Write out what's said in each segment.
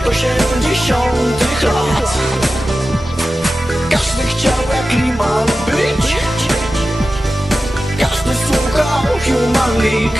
lato 70 lat. Każdy chciał jak Liman być. Każdy słuchał Human League.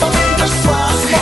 Pamiętasz smak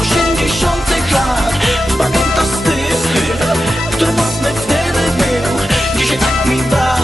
80 lat? Pamiętasz styl, który mocny wtedy był Dzisiaj tak mi brak,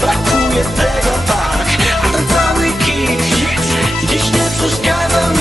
brakuje tego tak. A ten cały kick dziś nie przeszkadza mi.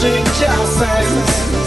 shake your.